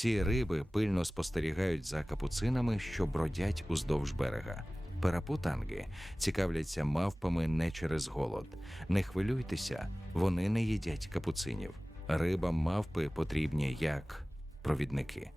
Ці риби пильно спостерігають за капуцинами, що бродять уздовж берега. Перапутанги цікавляться мавпами не через голод. Не хвилюйтеся, вони не їдять капуцинів. Рибам мавпи потрібні як провідники.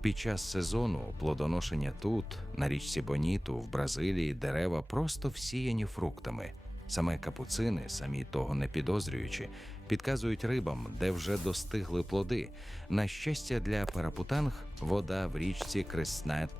Під час сезону плодоношення тут, на річці Боніту, в Бразилії, дерева просто всіяні фруктами. Саме капуцини, самі того не підозрюючи, підказують рибам, де вже достигли плоди. На щастя, для парапутанг вода в річці Креснет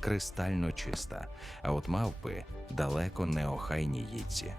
кристально чиста, а от мавпи далеко не охайні їдці.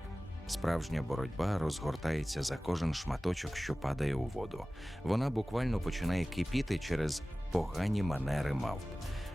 Справжня боротьба розгортається за кожен шматочок, що падає у воду. Вона буквально починає кипіти через погані манери мавп.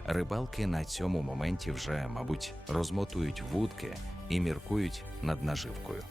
Рибалки на цьому моменті вже, мабуть, розмотують вудки і міркують над наживкою.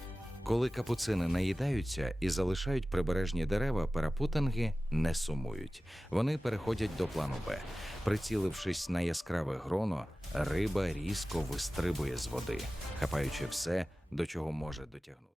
Коли капуцини наїдаються і залишають прибережні дерева, перапутанги не сумують. Вони переходять до плану Б. Прицілившись на яскраве гроно, риба різко вистрибує з води, хапаючи все, до чого може дотягнути.